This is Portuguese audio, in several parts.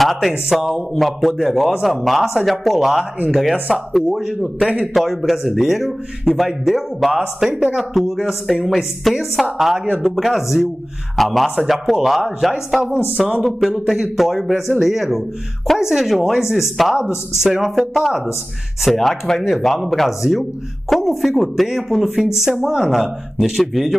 Atenção, uma poderosa massa de apolar ingressa hoje no território brasileiro e vai derrubar as temperaturas em uma extensa área do Brasil. A massa de apolar já está avançando pelo território brasileiro. Quais regiões e estados serão afetados? Será que vai nevar no Brasil? Como fica o tempo no fim de semana? Neste vídeo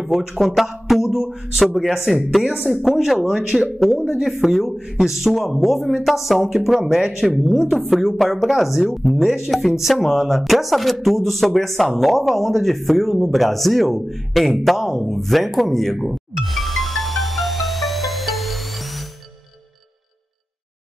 eu vou te contar tudo sobre essa intensa e congelante onda de frio e sua movimentação que promete muito frio para o Brasil neste fim de semana. Quer saber tudo sobre essa nova onda de frio no Brasil? Então, vem comigo!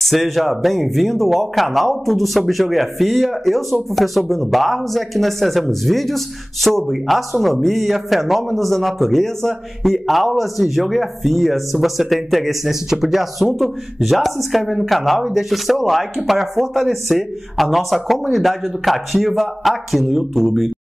Seja bem-vindo ao canal Tudo sobre Geografia. Eu sou o professor Bruno Barros e aqui nós trazemos vídeos sobre astronomia, fenômenos da natureza e aulas de geografia. Se você tem interesse nesse tipo de assunto, já se inscreve no canal e deixa o seu like para fortalecer a nossa comunidade educativa aqui no YouTube.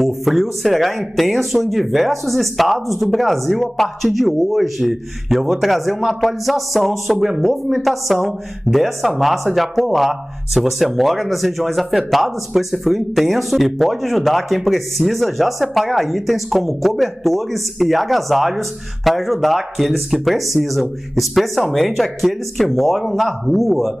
O frio será intenso em diversos estados do Brasil a partir de hoje e eu vou trazer uma atualização sobre a movimentação dessa massa de apolar. Se você mora nas regiões afetadas por esse frio intenso e pode ajudar quem precisa, já separa itens como cobertores e agasalhos para ajudar aqueles que precisam, especialmente aqueles que moram na rua,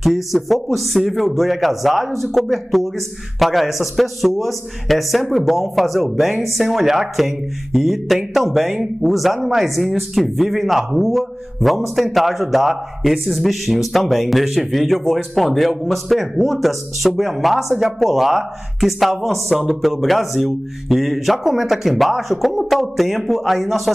que se for possível doe agasalhos e cobertores para essas pessoas. É sempre bom fazer o bem sem olhar quem. E tem também os animaizinhos que vivem na rua. Vamos tentar ajudar esses bichinhos também. Neste vídeo eu vou responder algumas perguntas sobre a massa de apolar que está avançando pelo Brasil. E já comenta aqui embaixo como está o tempo aí na sua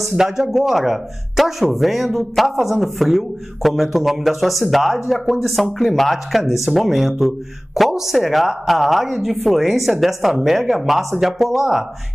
cidade agora. Tá chovendo, tá fazendo frio? Comenta o nome da sua cidade e a condição climática nesse momento. Qual será a área de influência desta mega massa de apolar?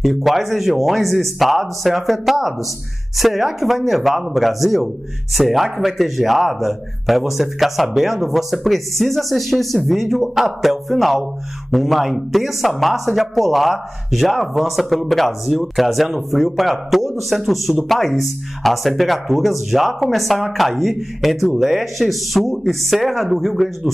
E quais regiões e estados serão afetados? Será que vai nevar no Brasil? Será que vai ter geada? Para você ficar sabendo, você precisa assistir esse vídeo até o final. Uma intensa massa de apolar já avança pelo Brasil, trazendo frio para todo o centro-sul do país. As temperaturas já começaram a cair entre o leste, sul e serra do Rio Grande do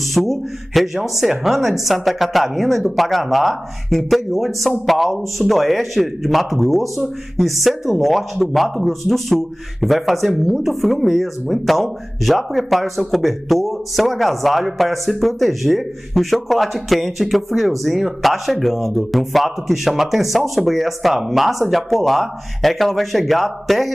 Sul, região serrana de Santa Catarina e do Paraná, interior de São Paulo, sudoeste de Mato Grosso e centro-norte do Mato Grosso do Sul. E vai fazer muito frio mesmo. Então, já prepare o seu cobertor, seu agasalho para se proteger e o chocolate quente que o friozinho está chegando. Um fato que chama atenção sobre esta massa de apolar é que ela vai chegar até a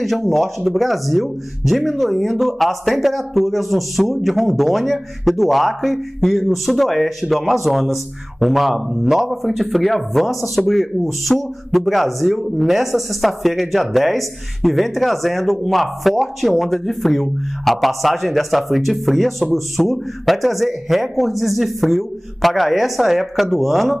região norte do Brasil, diminuindo as temperaturas no sul de Rondônia e do Acre e no sudoeste do Amazonas. Uma nova frente fria avança sobre o sul sul do Brasil nesta sexta-feira, dia 10, e vem trazendo uma forte onda de frio. A passagem desta frente fria sobre o sul vai trazer recordes de frio para essa época do ano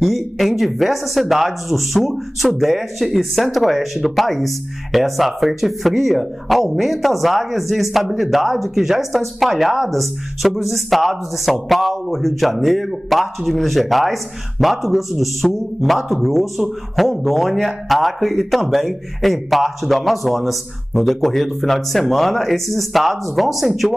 e em diversas cidades do sul, sudeste e centro-oeste do país. Essa frente fria aumenta as áreas de instabilidade que já estão espalhadas sobre os estados de São Paulo, Rio de Janeiro, parte de Minas Gerais, Mato Grosso do Sul, Mato Grosso, Rondônia, Acre e também em parte do Amazonas. No decorrer do final de semana, esses estados vão sentir o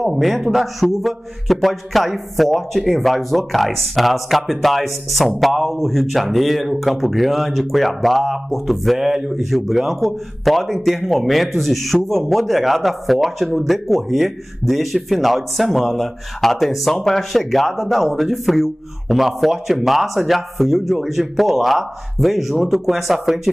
aumento da chuva que pode cair forte em vários locais. As capitais São Paulo, Rio de Janeiro, Campo Grande, Cuiabá, Porto Velho e Rio Branco podem ter momentos de chuva moderada forte no decorrer deste final de semana. Atenção para a chegada da onda de frio. Uma forte massa de ar frio de origem polar vem junto com essa frente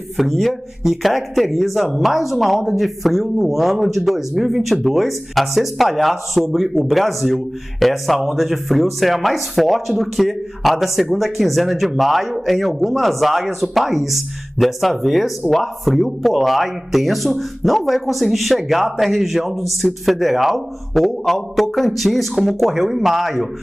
fria e caracteriza mais uma onda de frio no ano de 2022 a se espalhar sobre o Brasil. Essa onda de frio será mais forte do que a da segunda quinzena de maio em algumas áreas do país. Desta vez, o ar frio polar intenso não vai conseguir chegar até a região do Distrito Federal ou ao Tocantins, como ocorreu em maio,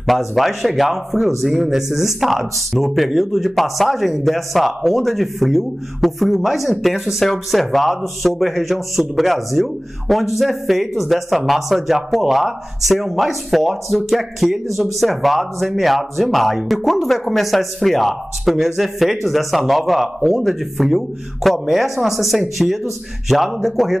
mas vai chegar um friozinho nesses estados. No período de passagem dessa onda de frio, frio, o frio mais intenso será observado sobre a região sul do Brasil, onde os efeitos desta massa de ar polar serão mais fortes do que aqueles observados em meados de maio. E quando vai começar a esfriar? Os primeiros efeitos dessa nova onda de frio começam a ser sentidos já no decorrer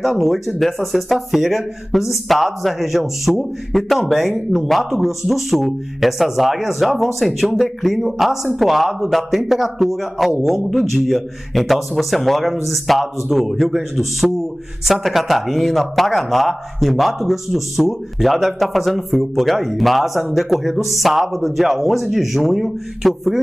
da noite dessa sexta-feira nos estados da região sul e também no Mato Grosso do Sul. Essas áreas já vão sentir um declínio acentuado da temperatura ao longo do dia. Então, se você mora nos estados do Rio Grande do Sul, Santa Catarina, Paraná e Mato Grosso do Sul, já deve estar fazendo frio por aí. Mas é no decorrer do sábado, dia 11 de junho, que o frio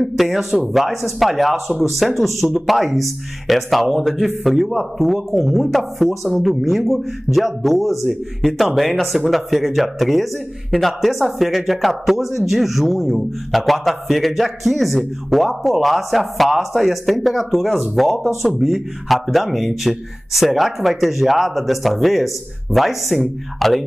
intenso vai se espalhar sobre o centro-sul do país. Esta onda de frio atua com muita força no domingo, dia 12, e também na segunda-feira, dia 13, e na terça-feira, dia 14 de junho. Na quarta-feira, dia 15, o ar polar se afasta e as temperaturas voltam a subir rapidamente. Será que vai ter geada desta vez? Vai sim, além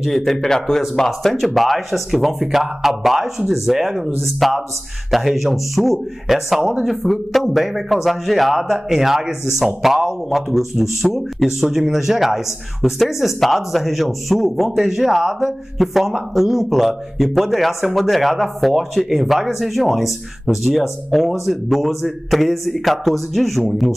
de temperaturas bastante baixas que vão ficar abaixo de zero nos estados da região sul, essa onda de frio também vai causar geada em áreas de São Paulo, Mato Grosso do Sul e sul de Minas Gerais. Os três estados da região sul vão ter geada de forma ampla e poderá ser moderada forte em várias regiões, nos dias 11, 12, 13 e 14 de junho. No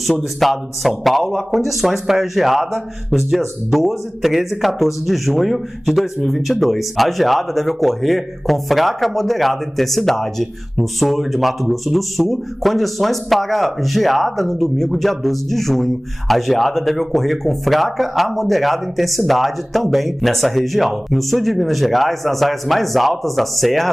sul do estado de São Paulo, há condições para geada nos dias 12, 13 e 14 de junho de 2022. A geada deve ocorrer com fraca a moderada intensidade. No sul de Mato Grosso do Sul, condições para geada no domingo, dia 12 de junho. A geada deve ocorrer com fraca a moderada intensidade também nessa região. No sul de Minas Gerais, nas áreas mais altas da Serra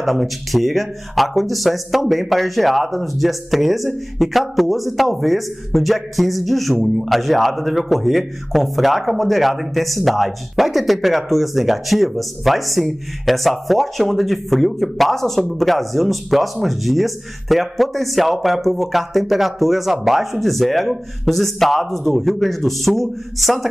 da Mantiqueira, há condições também para geada nos dias 13 e 14, talvez no dia 15 de junho. A geada deve ocorrer com fraca a moderada intensidade. Vai ter temperaturas negativas? Vai sim. Essa forte onda de frio que passa sobre o Brasil nos próximos dias terá potencial para provocar temperaturas abaixo de zero nos estados do Rio Grande do Sul, Santa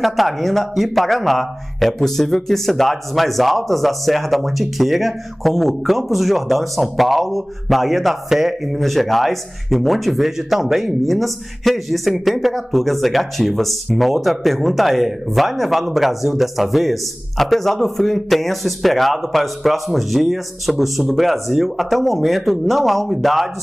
Catarina e Paraná. É possível que cidades mais altas da Serra da Mantiqueira, como Campos do Jordão em São Paulo, Maria da Fé em Minas Gerais e Monte Verde também em Minas, registrem temperaturas negativas. Uma outra pergunta é: vai nevar no Brasil desta vez? Apesar do frio intenso esperado para os próximos dias sobre o sul do Brasil, até o momento não há umidade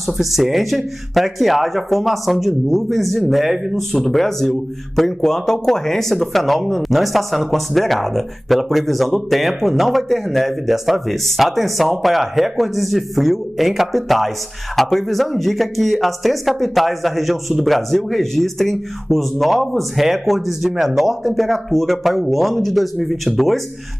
suficiente para que haja formação de nuvens de neve no sul do Brasil. Por enquanto, a ocorrência do fenômeno não está sendo considerada. Pela previsão do tempo, não vai ter neve desta vez. Atenção para recordes de frio em capitais. A previsão indica que as três capitais da região sul do Brasil registrem os novos recordes de menor temperatura para o ano de 2022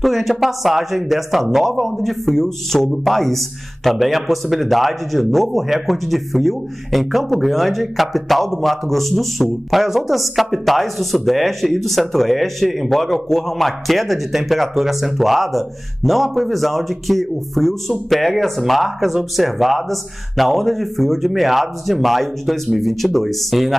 durante a passagem desta nova onda de frio sobre o país. Também a possibilidade de novo recorde de frio em Campo Grande, capital do Mato Grosso do Sul. Para as outras capitais do Sudeste e do Centro-Oeste, embora ocorra uma queda de temperatura acentuada, não há previsão de que o frio supere as marcas observadas na onda de frio de meados de maio de 2022. E na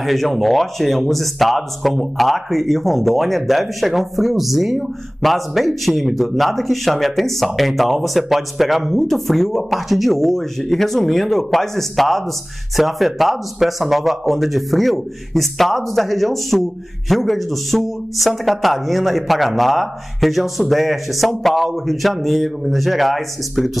região norte, em alguns estados como Acre e Rondônia, deve chegar um friozinho, mas bem tímido, nada que chame atenção. Então você pode esperar muito frio a partir de hoje. E resumindo, quais estados serão afetados por essa nova onda de frio? Estados da região sul: Rio Grande do Sul, Santa Catarina e Paraná, região sudeste, São Paulo, Rio de Janeiro, Minas Gerais, Espírito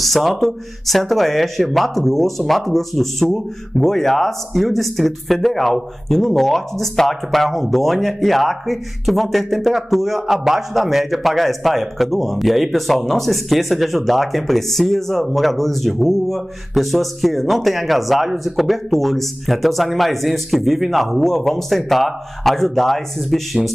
Santo, Centro-Oeste, Mato Grosso, Mato Grosso do Sul, Goiás e o Distrito Federal. E no norte, destaque para Rondônia e Acre, que vão ter temperatura abaixo da média para esta época do ano. E aí, pessoal, não se esqueça de ajudar quem precisa, moradores de rua, pessoas que não têm agasalhos e cobertores, e até os animaizinhos que vivem na rua, vamos tentar ajudar esses bichinhos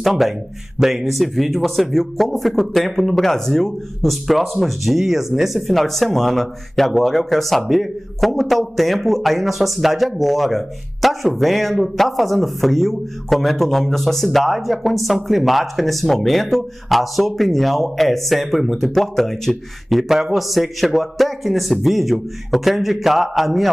também. Bem, nesse vídeo você viu como fica o tempo no Brasil nos próximos dias, nesse final de semana. E agora eu quero saber como está o tempo aí na sua cidade agora. Tá chovendo? Tá fazendo frio? Comenta o nome da sua cidade e a condição climática nesse momento. A sua opinião é sempre muito importante. E para você que chegou até aqui nesse vídeo, eu quero indicar a minha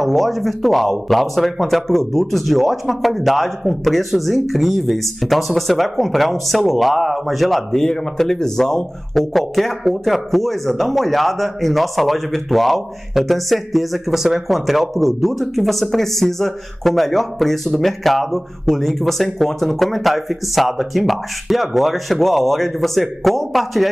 loja virtual. Lá você vai encontrar produtos de ótima qualidade com preços incríveis. Então, se você vai comprar um celular, uma geladeira, uma televisão ou qualquer outra coisa, dá uma olhada em nossa loja virtual. Eu tenho certeza que você vai encontrar o produto que você precisa com o melhor preço do mercado. O link você encontra no comentário fixado aqui embaixo. E agora chegou a hora de você compartilhar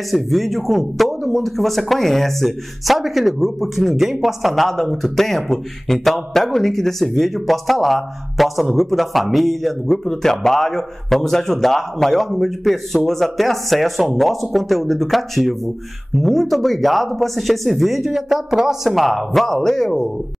esse vídeo com todo mundo que você conhece. Sabe aquele grupo que ninguém posta nada há muito tempo? Então pega o link desse vídeo, posta lá, posta no grupo da família, no grupo do trabalho. Vamos ajudar o maior número de pessoas a ter acesso ao nosso conteúdo educativo. Muito obrigado por assistir esse vídeo e até a próxima. Valeu!